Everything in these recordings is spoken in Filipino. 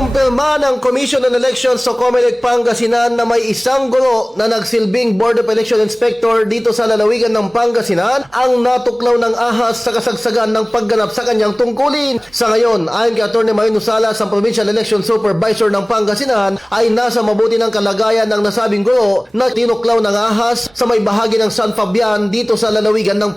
Kinumpirma ng Commission on Elections sa Comelec Pangasinan na may isang guro na nagsilbing Board of Election Inspector dito sa lalawigan ng Pangasinan ang natuklaw ng ahas sa kasagsagan ng pagganap sa kanyang tungkulin. Sa ngayon, ayon kay Atty. Mayon Salas, ang Provincial Election Supervisor ng Pangasinan ay nasa mabuti ng kalagayan ng nasabing guro na tinuklaw ng ahas sa may bahagi ng San Fabian dito sa lalawigan ng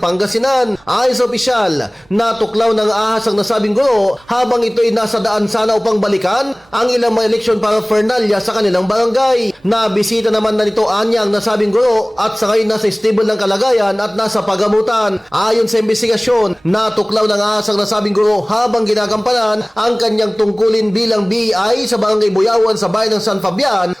Pangasinan. Ayon sa opisyal, natuklaw ng ahas ang nasabing guro habang ito ay nasa daan sana upang balikan ang ilang mga eleksyon paraphernalia sa kanilang barangay. Nabisita naman na nito anya ang nasabing guro at sa ngayon nasa stable ng kalagayan at nasa pagamutan. Ayon sa investigasyon, natuklaw ng ahas nasabing guro habang ginagampanan ang kanyang tungkulin bilang BI sa barangay Buyawan sa bayan ng San Fabian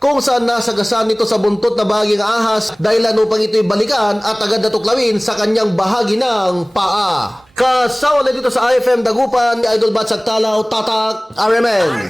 kung saan nasagasaan nito sa buntot na bahagi ng ahas dahilan upang ito'y balikan at agad natuklawin sa kanyang bahagi ng paa. Kasama na dito sa IFM Dagupan, Idol Batch at Talaw, Tatak, RMN.